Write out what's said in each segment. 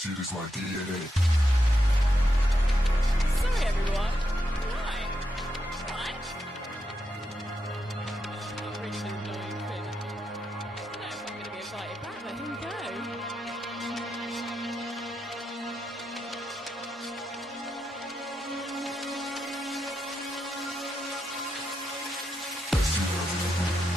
shit is my DNA. Sorry, everyone.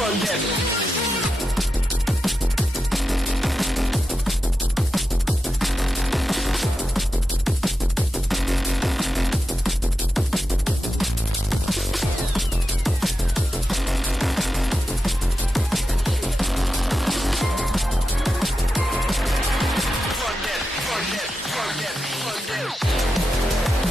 Run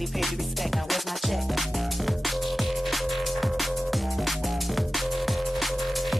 Nobody paid you respect. Now where's my check?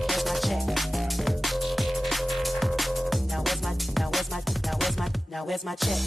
Where's my check? Now where's my now where's my now where's my now where's my check?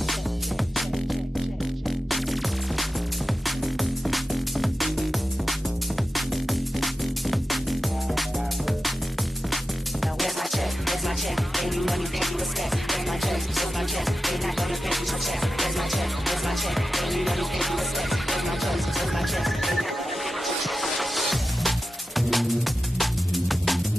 check, you respect. Where's my check? Where's my check? They not gonna pay you no check. Where's my check? Where's my check? Me money,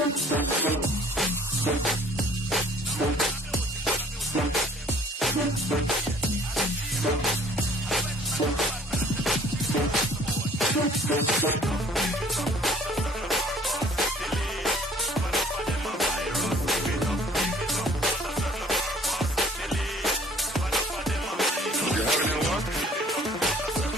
You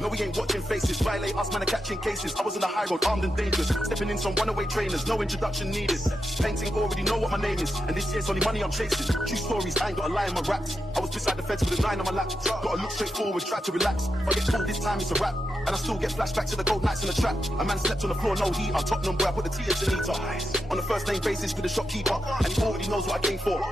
No, we ain't watching faces. Violate us, man, are catching cases. I was on the high road, armed and dangerous. Stepping in some runaway trainers, no introduction needed. Painting already know what my name is. And this year's only money I'm chasing. True stories, I ain't got a lie in my raps. I was beside the fence with a nine on my lap. Gotta look straight forward, try to relax. If I get caught this time, it's a wrap. And I still get flashbacks to the gold nights in the trap. A man slept on the floor, no heater. Tottenham boy, I put the T in Janita. On the first name basis with the shopkeeper. And he already knows what I came for.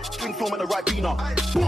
String film and the right beaner.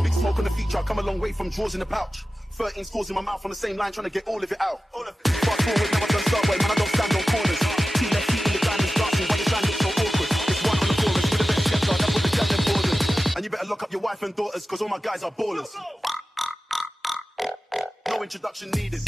Big smoke on the feature, I come a long way from drawers in the pouch. 13 scores in my mouth on the same line, trying to get all of it out. All of it. Fast forward, now I done subway, man, I don't stand on corners. In the diamonds why look so awkward? It's on the with a the. And you better lock up your wife and daughters, cause all my guys are ballers. No introduction needed.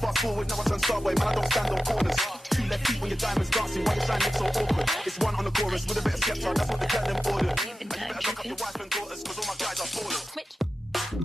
Fast forward, now I turn subway, man, I don't stand on corners. Two left feet when your diamonds dancing, why you trying to so awkward? It's one on the chorus with a bit of skepta, that's what the them ordered. And you better up your wife and daughters, cause all my guys are ballers. Switch.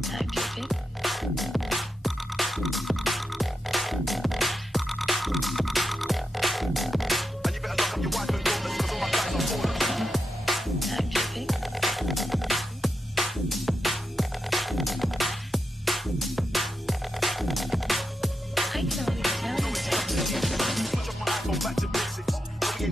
Time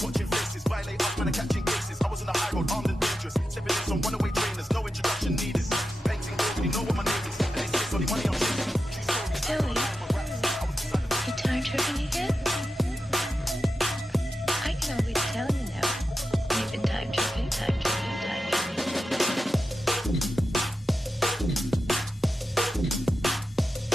watching faces, violate us when I'm catching cases. I was on the high road, armed and dangerous, stepping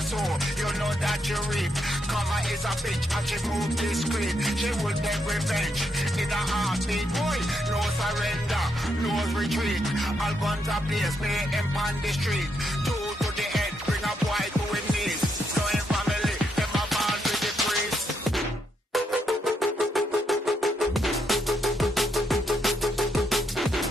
this you know that you reap. Karma is a bitch and she moved move discreet. She would get revenge in a heartbeat. Boy, no surrender, no retreat. All guns are placed, pay him on the street.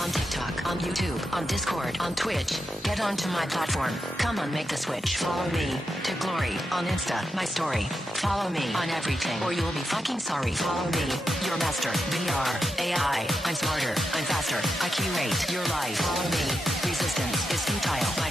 on TikTok, on YouTube, on Discord, on Twitch. Get onto my platform. Come on, make the switch. Follow me to glory on Insta, my story. Follow me on everything, or you'll be fucking sorry. Follow me, your master. VR, AI. I'm smarter. I'm faster. I curate your life. Follow me. Resistance is futile, my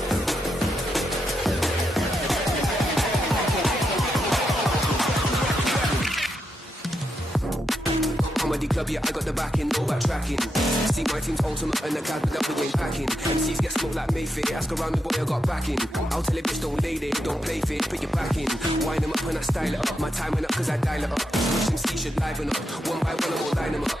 See my team's ultimate and the cab that we ain't packing. MCs get smoked like Mayfair, ask around me, boy, I got backing. I'll tell a bitch, don't lay there, don't play fair, put your back in. Wind them up and I style it up, my time went up cause I dial it up. Push MC should liven up, one by one, I will line them up.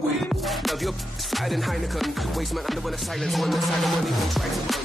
We love your fatter than Heineken. Waste man under when I silence one, the silent one, even try to run.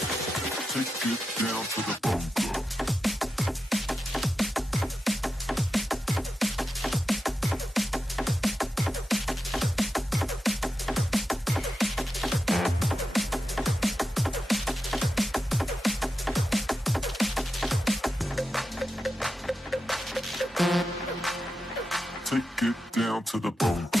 To the bunker.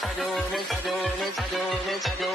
Let's go. Let's go. Let's go.